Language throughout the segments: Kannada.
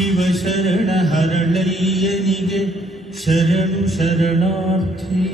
ಶಿವ ಶರಣ ಹರಳಯ್ಯನಿಗೆ ಶರಣು ಶರಣಾರ್ಥಿ.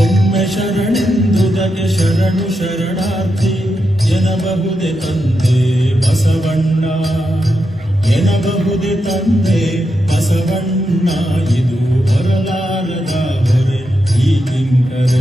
ಒಮ್ಮೆ ಶರಣೆಂದುದಗೆ ಶರಣು ಶರಣಾರ್ಥಿ, ಎನಬಹುದೆ ತಂದೆ ಬಸವಣ್ಣ. ಎನಬಹುದೆ ತಂದೆ ಬಸವಣ್ಣ, ಇದು ಬರಲಾ Hare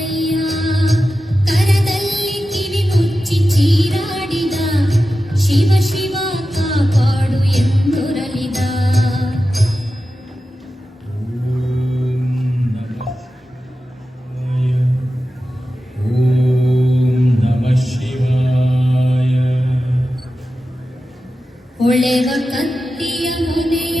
ಹೊಳೆವ ಕತ್ತಿಯ ಮನೆಯ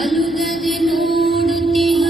ಅಲುಗದೆ ನೋಡುತ್ತಿಹ.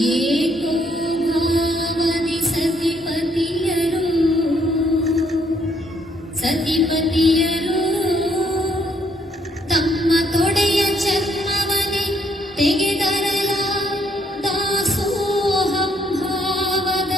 ಏಕೋ ಭಾವನೆ ಸತಿಪತಿಯರು. ಸತಿಪತಿಯರು ತಮ್ಮ ತೊಡೆಯ ಚರ್ಮವನೆ ತೆಗೆದರಲ ದಾಸೋಹಂ ಭಾವದ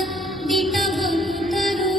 ದಿಟಭಕ್ತರು.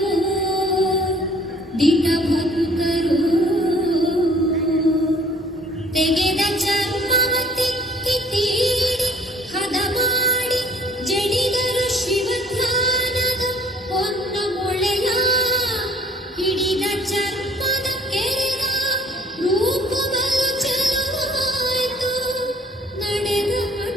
ದಿಟಭಕ್ತರು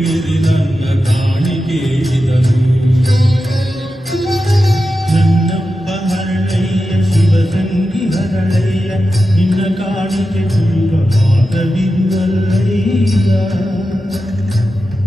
ಇಟ್ಟುಕೊಳ್ಳಿರಿ ನನ್ನ ಕಾಣಿಕೆ ಇದನು ನನ್ನಪ್ಪ ಹರಳಯ್ಯ ಶಿವಸಂಗಿ ಹರಳಯ್ಯ ನಿನ್ನ ಕಾಣಿಕೆ ತುಂಬ ಪಾದವಿರುವಲ್ಲಯ್ಯ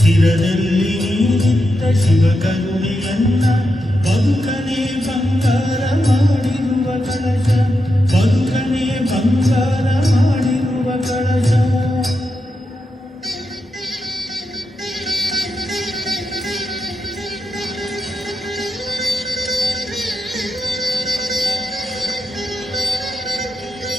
ಚಿರದಲ್ಲಿ ನೀನಿತ್ತ ಶಿವ ಕರುಣೆಯನ್ನ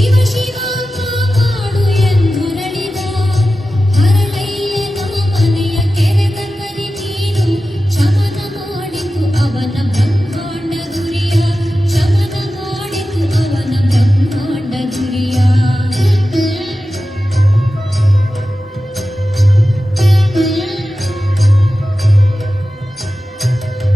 你们